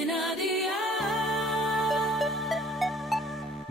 Cadena Dial.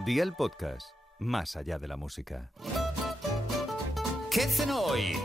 Día el podcast, más allá de la música. ¿Qué cenó hoy?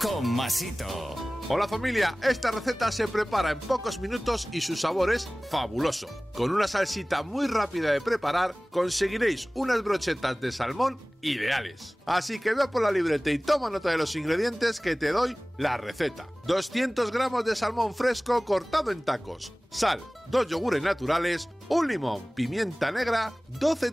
Con Masito. Hola familia, esta receta se prepara en pocos minutos y su sabor es fabuloso. Con una salsita muy rápida de preparar conseguiréis unas brochetas de salmón ideales. Así que ve por la libreta y toma nota de los ingredientes que te doy la receta. 200 gramos de salmón fresco cortado en tacos, sal, dos yogures naturales, un limón, pimienta negra, 12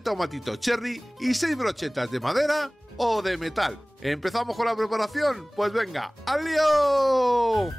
tomatitos cherry y 6 brochetas de madera o de metal. ¿Empezamos con la preparación? Pues venga, ¡al lío!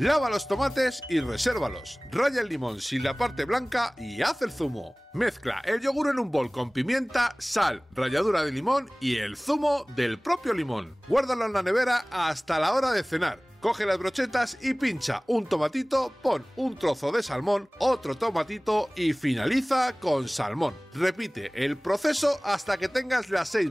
Lava los tomates y resérvalos. Raya el limón sin la parte blanca y haz el zumo. Mezcla el yogur en un bol con pimienta, sal, ralladura de limón y el zumo del propio limón. Guárdalo en la nevera hasta la hora de cenar. Coge las brochetas y pincha un tomatito, pon un trozo de salmón, otro tomatito y finaliza con salmón. Repite el proceso hasta que tengas las 6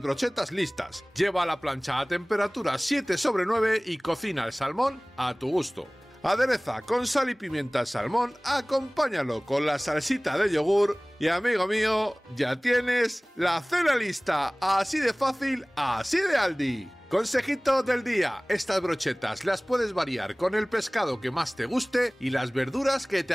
brochetas listas. Lleva la plancha a temperatura 7 sobre 9 y cocina el salmón a tu gusto. Adereza con sal y pimienta el salmón, acompáñalo con la salsita de yogur y amigo mío, ya tienes la cena lista. Así de fácil, así de Aldi. Consejito del día, estas brochetas las puedes variar con el pescado que más te guste y las verduras que te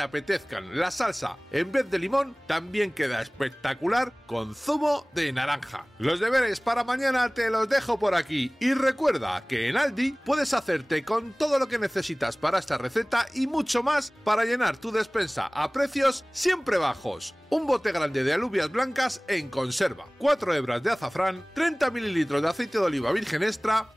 apetezcan. La salsa, en vez de limón, también queda espectacular con zumo de naranja. Los deberes para mañana te los dejo por aquí y recuerda que en Aldi puedes hacerte con todo lo que necesitas para esta receta y mucho más para llenar tu despensa a precios siempre bajos un bote grande de alubias blancas en conserva, 4 hebras de azafrán, 30 mililitros de aceite de oliva virgen extra,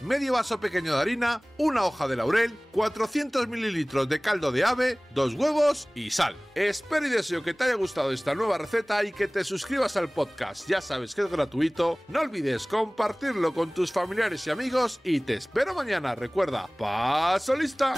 medio vaso pequeño de harina, una hoja de laurel, 400 mililitros de caldo de ave, dos huevos y sal. Espero y deseo que te haya gustado esta nueva receta y que te suscribas al podcast. Ya sabes que es gratuito. No olvides compartirlo con tus familiares y amigos y te espero mañana. Recuerda, paso lista.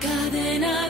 Cadena